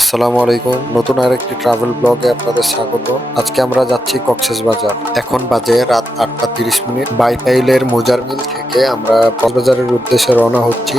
আসসালামু আলাইকুম। নতুন আরেকটি ট্রাভেল ব্লগে আপনাদের স্বাগত। আজকে আমরা যাচ্ছি কক্সেস বাজার। এখন বাজে রাত আটটা তিরিশ মিনিট। বাইপাইলের মোজার মিল থেকে আমরা কক্সবাজারের উদ্দেশ্যে রওনা হচ্ছি।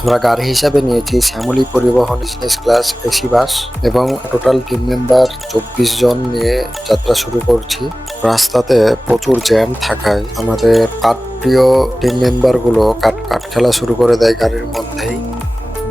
আমরা গাড়ি হিসাবে নিয়েছি শ্যামলী পরিবহন বিজনেস ক্লাস এসি বাস এবং টোটাল টিম মেম্বার চব্বিশ জন নিয়ে যাত্রা শুরু করছি। রাস্তাতে প্রচুর জ্যাম থাকায় আমাদের কাঠপ্রিয় টিম মেম্বারগুলো কাঠ কাঠ খেলা শুরু করে দেয় গাড়ির মধ্যেই।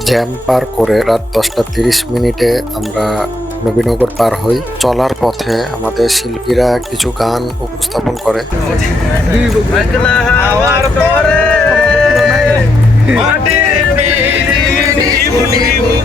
জ্যাম পার করে রাত দশটা তিরিশ মিনিটে আমরা নবীনগর পার হই। চলার পথে আমাদের শিল্পীরা কিছু গান উপস্থাপন করে।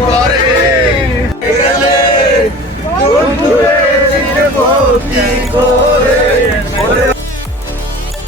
করে।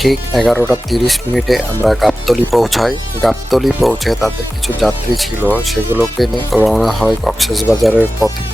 ঠিক এগারোটা তিরিশ মিনিটে আমরা গাবতলি পৌঁছাই। গাবতলি পৌঁছে তাদের কিছু যাত্রী ছিল, সেগুলোকে নিয়ে রওনা হয় কক্সেস বাজারের পথে।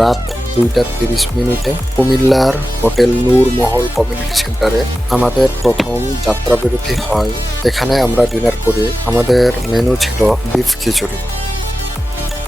রাত দুইটা তিরিশ মিনিটে কুমিল্লার হোটেল নূর মহল কমিউনিটি সেন্টারে আমাদের প্রথম যাত্রা বিরতি হয়। এখানে আমরা ডিনার করি। আমাদের মেনু ছিল বিফ খিচুড়ি।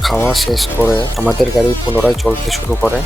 খাওয়া শেষ করে আমাদের গাড়ি পুনরায় চলতে শুরু করে।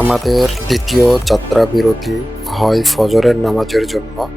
আমাদের দ্বিতীয় যাত্রা বিরতি হয় ফজরের নামাজের জন্য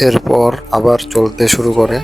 এরপর আবার চলতে শুরু করে.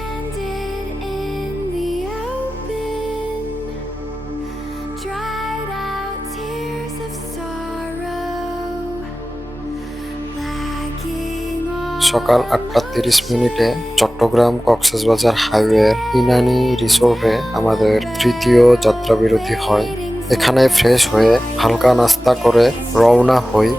সকাল আটটা তিরিশ মিনিটে চট্টগ্রাম কক্সবাজার হাইওয়ে ইনানি রিসোর্টে আমাদের তৃতীয় যাত্রা বিরতি হয় এখানে ফ্রেশ হয়ে হালকা নাস্তা করে রওনা হই।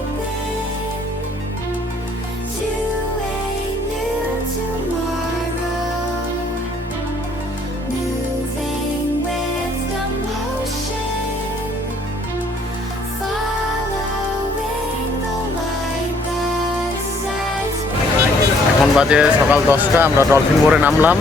এখন বাজে সকাল দশটা, আমরা ডলফিন ভোরে নামলাম।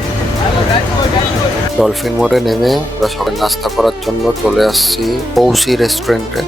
ডলফিন মোড়ে নেমে আমরা সকালে নাস্তা করার জন্য চলে আসছি পৌসি রেস্টুরেন্টে।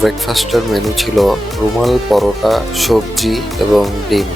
ব্রেকফাস্টের মেনু ছিল রুমাল, পরোটা, সবজি এবং ডিম।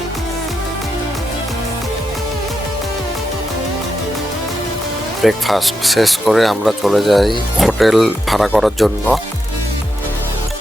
ব্রেকফাস্ট শেষ করে আমরা চলে যাই হোটেল ভাড়া করার জন্য।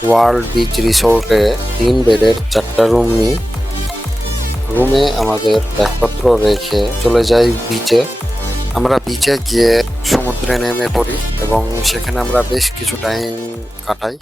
ওয়ার্ল্ড বিচ রিসোর্টে তিন বেডের চারটা রুম নিই। রুমে আমাদের ব্যাগপত্র রেখে চলে যাই বিচে আমরা বিচে গিয়ে সমুদ্রে নেমে পড়ি এবং সেখানে আমরা বেশ কিছু টাইম কাটাই।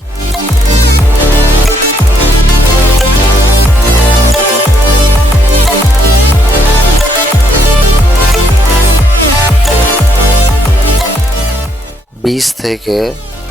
বিচ থেকে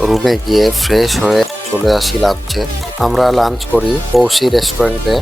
রুমে গিয়ে ফ্রেশ হয়ে চলে আসি লাঞ্চে আমরা লাঞ্চ করি পৌসি রেস্টুরেন্টে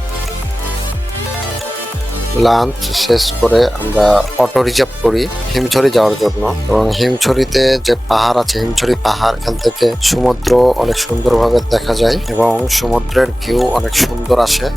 লাঞ্চ শেষ করে আমরা অটো রিজার্ভ করি হিমছড়ি যাওয়ার জন্য। এবং হিমছড়িতে যে পাহাড় আছে, হিমছড়ি পাহাড়, এখান থেকে সমুদ্র অনেক সুন্দরভাবে দেখা যায় এবং সমুদ্রের ভিউ অনেক সুন্দর আসে।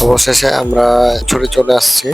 অবশেষে আমরা ছড়ি চলে আসছি।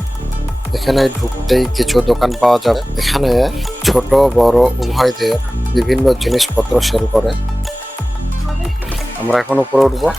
এখানে ঢুকতেই কিছু দোকান পাওয়া যাবে। এখানে ছোট, বড় উভয়দের বিভিন্ন জিনিসপত্র সেল করে। আমরা এখন উপরে উঠবো।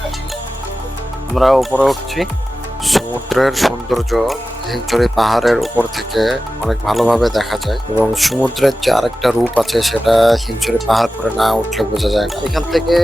আমরা উপরে উঠছি। সমুদ্রের সৌন্দর্য হিমছড়ি পাহাড়ের উপর থেকে অনেক ভালোভাবে দেখা যায় এবং সমুদ্রের যে আরেকটা রূপ আছে সেটা হিমছড়ি পাহাড় করে না উঠলে বোঝা যায় না। এখান থেকে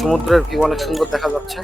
সমুদ্রের ভিউ অনেক সুন্দর দেখা যাচ্ছে।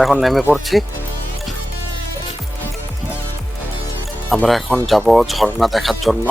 আমরা এখন নেমে পড়ছি। আমরা এখন যাব ঝর্ণা দেখার জন্য।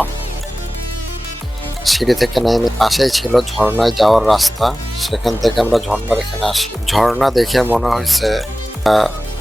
সিঁড়ি থেকে নেমে পাশেই ছিল ঝর্ণায় যাওয়ার রাস্তা। সেখান থেকে আমরা ঝর্ণার এখানে আসি। ঝর্ণা দেখে মনে হয়েছে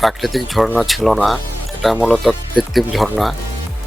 প্রাকৃতিক ঝর্ণা ছিল না। এটা মূলত কৃত্রিম ঝর্ণা।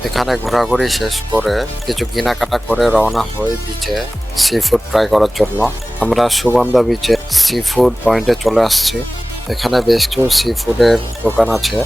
এখানে ঘোরাঘুরি শেষ করে কিছু কেনাকাটা করে রওনা হয়ে বিচে সি ফুড ট্রাই করার জন্য। আমরা সুগন্ধা বিচে সি ফুড পয়েন্টে চলে আসছি। এখানে বেশ কিছু সি ফুডের দোকান আছে।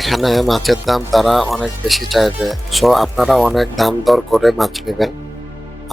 এখানে মাছের দাম তারা অনেক বেশি চাইবে। সো আপনারা অনেক দাম দর করে মাছ নেবেন।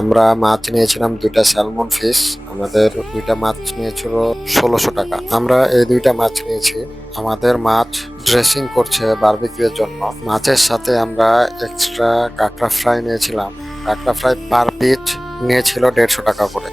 আমরা মাছ নিয়েছিলাম দুইটা স্যালমন ফিশ আমাদের দুইটা মাছ নিয়েছিল ষোলোশো টাকা। আমরা এই দুইটা মাছ নিয়েছি। আমাদের মাছ ড্রেসিং করছে বারবিকিউর জন্য। মাছের সাথে আমরা এক্সট্রা কাঁকড়া ফ্রাই নিয়েছিলাম। কাঁকড়া ফ্রাই পার পিস নিয়েছিল দেড়শো টাকা করে।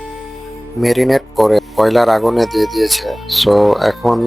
মেরিনেট করে কয়লার আগুনে দিয়ে দিয়েছে। সো এখন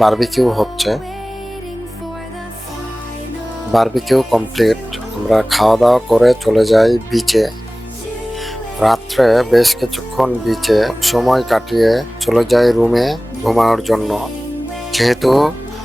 বারবিকিউ হচ্ছে। বারবিকিউ কমপ্লিট আমরা খাওয়া দাওয়া করে চলে যাই বিচে রাত্রে বেশ কিছুক্ষণ বিচে সময় কাটিয়ে চলে যাই রুমে ঘুমানোর জন্য। যেহেতু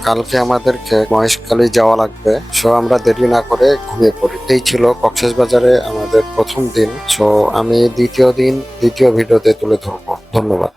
কালকে আমাদেরকে মহেশখালী যাওয়া লাগবে। সো আমরা দেরি না করে ঘুমিয়ে পড়ি। এই ছিল কক্সেস বাজারে আমাদের প্রথম দিন। সো আমি দ্বিতীয় দিন দ্বিতীয় ভিডিওতে তুলে ধরবো। ধন্যবাদ।